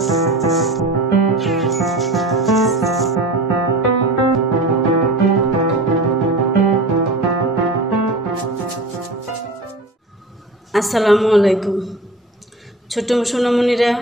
আসসালামু আলাইকুম। ছোট সোনামণিরা,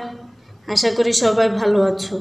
আশা করি সবাই ভালো আছো।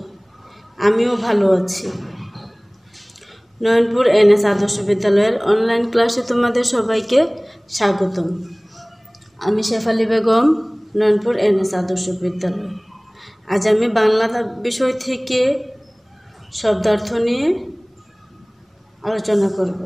আমিও ভালো আছি। নয়নপুর এনএস আদর্শ বিদ্যালয়ের অনলাইন ক্লাসে তোমাদের সবাইকে স্বাগতম। আমি শেফালি বেগম, নয়নপুর এনএস আদর্শ বিদ্যালয়। আজ আমি বাংলা বিষয় থেকে শব্দার্থ নিয়ে আলোচনা করব।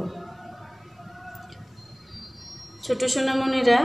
ছোট সোনামণিরা,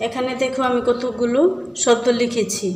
এখানে দেখো আমি কতগুলো শব্দ লিখেছি।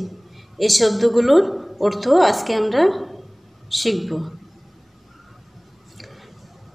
এই শব্দগুলোর অর্থ আজকে আমরা শিখব।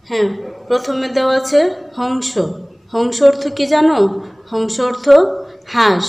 হ্যাঁ প্রথমে দেওয়া আছে হংস। হংস অর্থ কি জানো? হংস অর্থ হাঁস।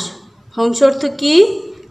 হংস অর্থ কি?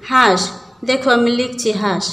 হাঁস। দেখো, আমি লিখছি হাঁস।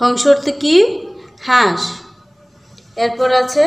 হংস অর্থ কি? হাঁস। এরপর আছে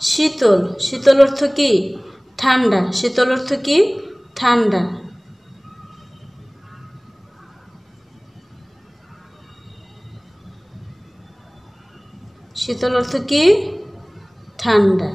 শীতল। শীতল অর্থ কি? ঠান্ডা। শীতল অর্থ কি? ঠান্ডা। শীতল অর্থ কি? ঠান্ডা।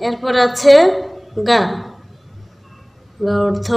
এরপর আছে গা। গা অর্থ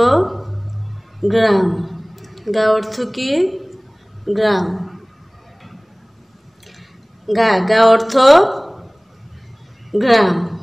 গ্রাম। গা অর্থ কি? গ্রাম। গা গা অর্থ গ্রাম।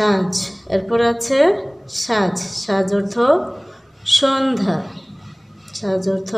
সাজ। এরপর আছে সাজ। সাজ অর্থ সন্ধ্যা। সাজ অর্থ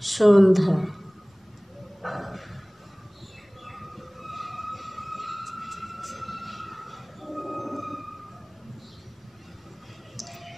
সন্ধ্যা।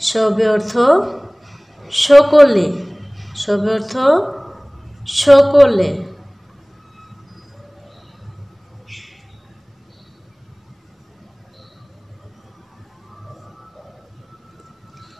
সবে অর্থ সকলে। সবে অর্থ সকলে।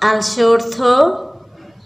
আলসে অর্থ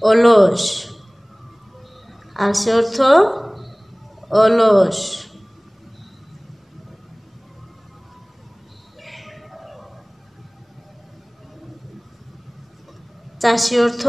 অলস। আলসে অর্থ অলস। চাষি অর্থ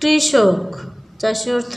কৃষক। চাষি অর্থ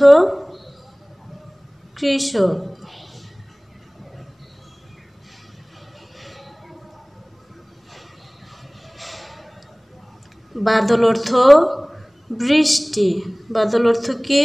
কৃষক। বাদল অর্থ বৃষ্টি। বাদল অর্থ কি?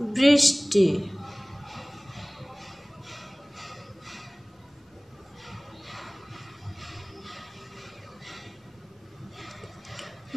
বৃষ্টি।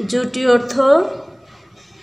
জুটি অর্থ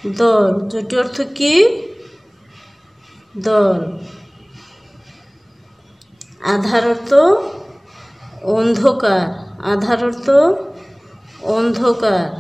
দল। জুটি অর্থ কি? দল। আধার অর্থ অন্ধকার। আধার অর্থ অন্ধকার।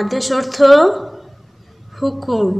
আদেশ অর্থ হুকুম।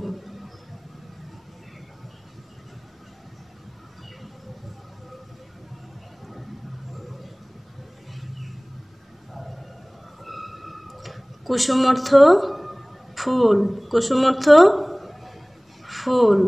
কুসুম অর্থ ফুল কুসুম অর্থ ফুল।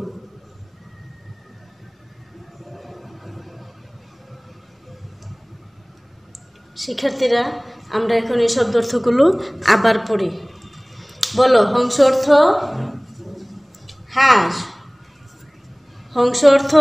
শিক্ষার্থীরা, আমরা এখন এই শব্দ অর্থগুলো আবার পড়ি। বলো, হংস অর্থ? হাঁস। হংস অর্থ?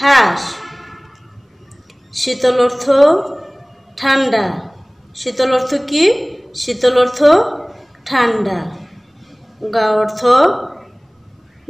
হাঁস। শীতল অর্থ? ঠান্ডা। শীতল অর্থ কি? শীতল অর্থ ঠান্ডা। গা অর্থ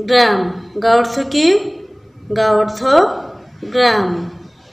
গ্রাম। গা অর্থ কি? গা অর্থ গ্রাম।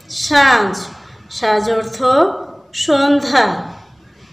সাজ। সাজ অর্থ সন্ধ্যা।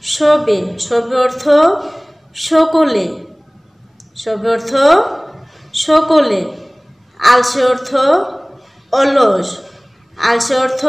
সবে সবে অর্থ সকলে। সবে অর্থ সকলে। আলসে অর্থ অলস। আলসে অর্থ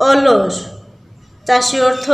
অলস। চাষি অর্থ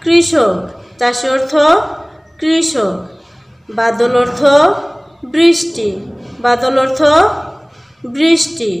কৃষক, চাষি অর্থ কৃষক। বাদল অর্থ বৃষ্টি, বাদল অর্থ বৃষ্টি।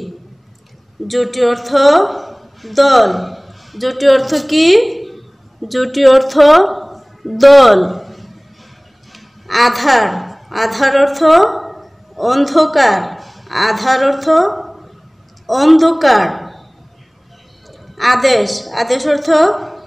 জুটি অর্থ দল, জুটি অর্থ কি? জুটি অর্থ দল। আধার আধার অর্থ অন্ধকার, আধার অর্থ অন্ধকার। আদেশ। আদেশ অর্থ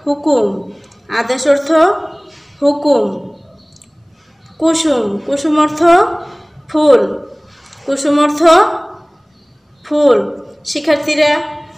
হুকুম। আদেশ অর্থ হুকুম। কুসুম। কুসুম অর্থ ফুল। কুসুম অর্থ ফুল। শিক্ষার্থীরা,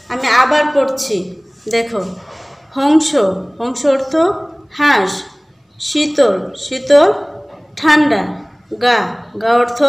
আমি আবার পড়ছি। দেখো। হংস। হংস অর্থ হাঁস। শীতল। শীতল ঠান্ডা। গা। গা অর্থ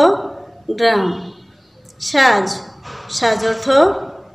গ্রাম সাজ। সাজ অর্থ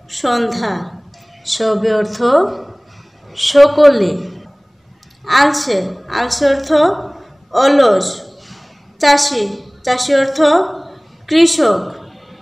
সন্ধ্যা। সবে অর্থ সকলে। আলসে আলসে অর্থ অলস। চাষি চাষি অর্থ কৃষক।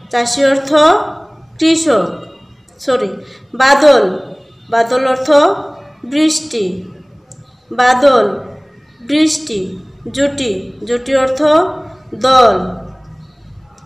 চাষি অর্থ কৃষক। সরি বাদল। বাদল অর্থ বৃষ্টি। বাদল, বৃষ্টি। জুটি জুটি অর্থ দল।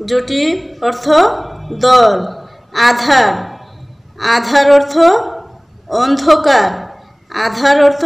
জুটি অর্থ দল। আধার আধার অর্থ অন্ধকার, আধার অর্থ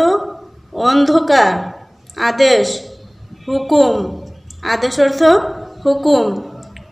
অন্ধকার, আদেশ, হুকুম, আদেশ অর্থ হুকুম,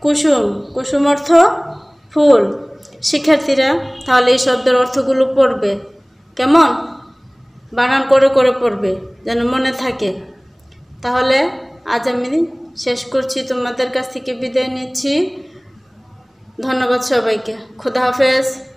কুসুম কুসুম অর্থ ফুল। শিক্ষার্থীরা, তাহলে এই শব্দের অর্থগুলো পড়বে। কেমন? বানান করে করে পড়বে, যেন মনে থাকে। তাহলে আজ আমি শেষ করছি, তোমাদের কাছ থেকে বিদায় নিচ্ছি। ধন্যবাদ সবাইকে। খুদা হাফেজ।